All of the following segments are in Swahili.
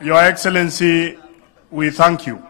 Your Excellency, we thank you.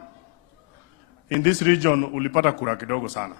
In this region, ulipata kura kidogo sana.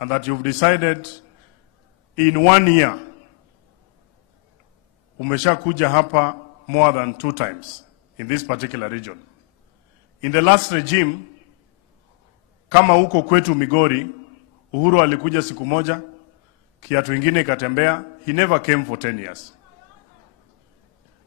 And that you've decided in one year, umeshakuja hapa more than two times in this particular region. In the last regime, kama huko kwetu Migori, Uhuru alikuja siku moja, kiatu ingine ikatembea. He never came for 10 years.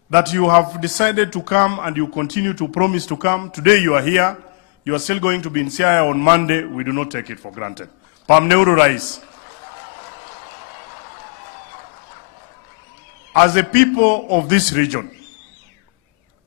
That you have decided to come and you continue to promise to come. Today you are here. You are still going to be in Siaya on Monday. We do not take it for granted. Pamneuru Rais. As a people of this region,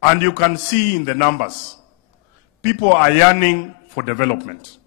and you can see in the numbers, people are yearning for development.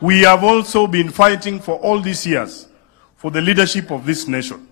We have also been fighting for all these years for the leadership of this nation.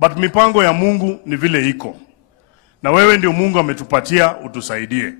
But mipango ya Mungu ni vile iko. Na wewe ndio Mungu ametupatia utusaidie.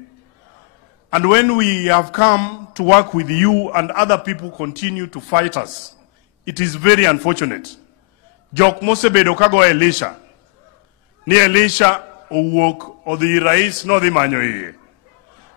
And when we have come to work with you and other people continue to fight us, it is very unfortunate. Jok mosebedo kago Elisha. Ni Elisha owuok odhi rais nodhi manyo iye.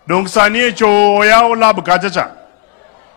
Dong sani e cho oyawo lab kachacha.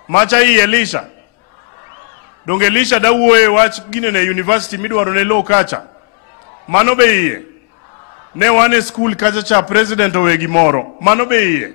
Macha i Elisha. Dong Elisha dawuoye wach ginene university midwaro ne lo kacha. Mano be iye. Ne wan e skul kacha cha president owe gimoro. Mano be iye.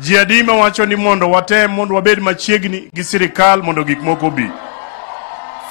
Ji adima wacho ni mondo watem mondo wabed machiegni gi sirikal mondo gik moko bi.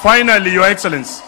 Finally, Your Excellency,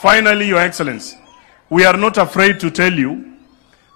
finally, Your Excellency, we are not afraid to tell you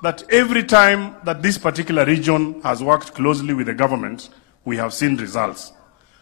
that every time that this particular region has worked closely with the government, we have seen results.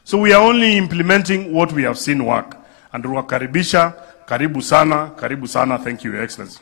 So we are only implementing what we have seen work. And tunakaribisha, karibu sana, karibu sana. Thank you, Your Excellency.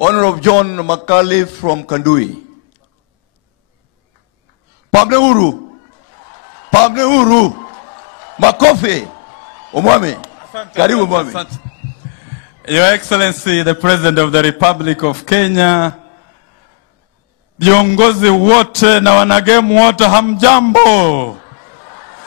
Honorable John Makali from Kandui. Pamne Uru. Pamne Uru. Makofi. Umwami. Karibu Umwami. Your Excellency, the President of the Republic of Kenya, viongozi wote na wanagemu wote, hamjambo?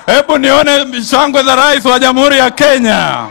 Hebu nione shangwe za rais wa Jamhuri ya Kenya.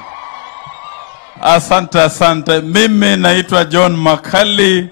Asante, asante. Mimi naitwa John Makali,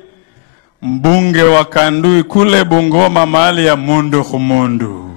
mbunge wa Kandui kule Bungoma, mahali ya Mundu Humundu.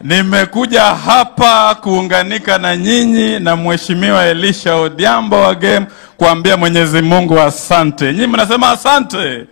Nimekuja hapa kuunganika na nyinyi na Mheshimiwa Elisha Odhiambo wa game kuambia Mwenyezi Mungu asante. Nyinyi mnasema asante.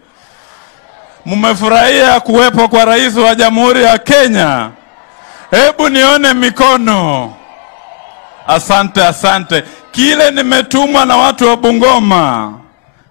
Mmefurahia kuwepo kwa rais wa Jamhuri ya Kenya? Hebu nione mikono. Asante, asante. Kile nimetumwa na watu wa Bungoma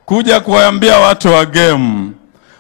kuja kuwaambia watu wa gemu,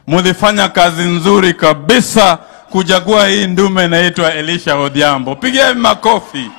mulifanya kazi nzuri kabisa kuchagua hii ndume inaitwa Elisha Odhiambo. Pigeni makofi,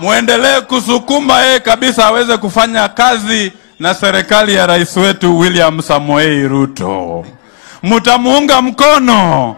muendelee kusukuma yeye kabisa aweze kufanya kazi na serikali ya rais wetu William Samoei Ruto. Mutamuunga mkono,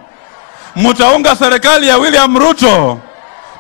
mutaunga serikali ya William Ruto,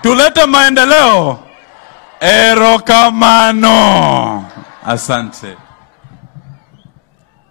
tulete maendeleo. Erokamano, asante.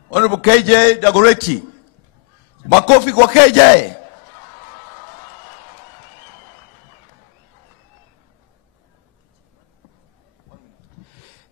Honorable KJ Dagoretti. Makofi kwa KJ.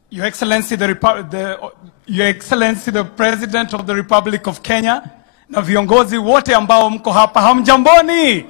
Your Excellency the, Repu- the, Your Excellency the President of the Republic of Kenya na viongozi wote ambao mko hapa, hamjamboni.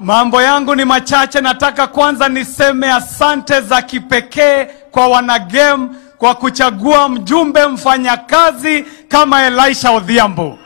Mambo yangu ni machache. Nataka kwanza niseme asante za kipekee kwa wanagame kwa kuchagua mjumbe mfanyakazi kama Elisha Odhiambo.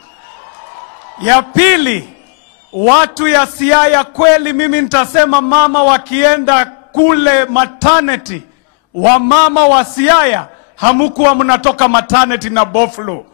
Ya pili, watu ya Siaya, kweli mimi nitasema mama wakienda kule maternity, wamama wa Siaya hamukuwa mnatoka maternity na boflo,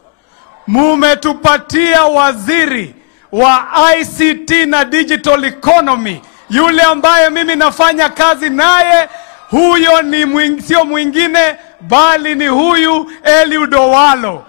mumetupatia waziri wa ICT na digital economy, yule ambaye mimi nafanya kazi naye. Huyo ni mwing, sio mwingine bali ni huyu Eliud Owalo,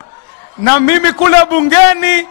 na mimi kule bungeni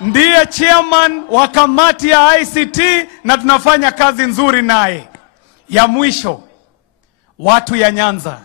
ndiye chairman wa kamati ya ICT na tunafanya kazi nzuri naye. Ya mwisho, watu ya Nyanza,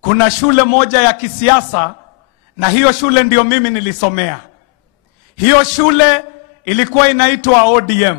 kuna shule moja ya kisiasa na hiyo shule ndio mimi nilisomea. Hiyo shule ilikuwa inaitwa ODM.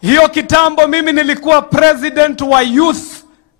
Hiyo kitambo mimi nilikuwa president wa youth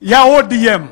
ya ODM,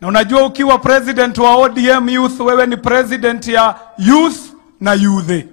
na unajua ukiwa president wa ODM youth, wewe ni president ya youth na youth.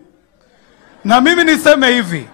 Na mimi niseme hivi,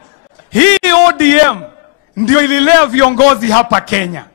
hii ODM ndio ililea viongozi hapa Kenya.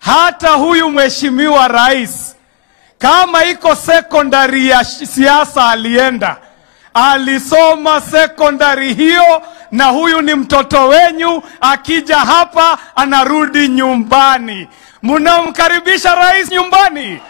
Hata huyu mheshimiwa rais, kama iko sekondari ya siasa alienda, alisoma sekondari hiyo, na huyu ni mtoto wenyu, akija hapa anarudi nyumbani. Mnamkaribisha rais nyumbani?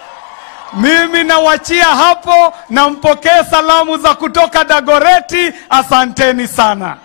Mimi nawachia hapo na mpokee salamu za kutoka Dagoreti. Asanteni sana.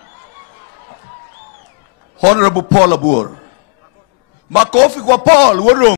Honorable Paul Abur. Makofi kwa Paul Wuod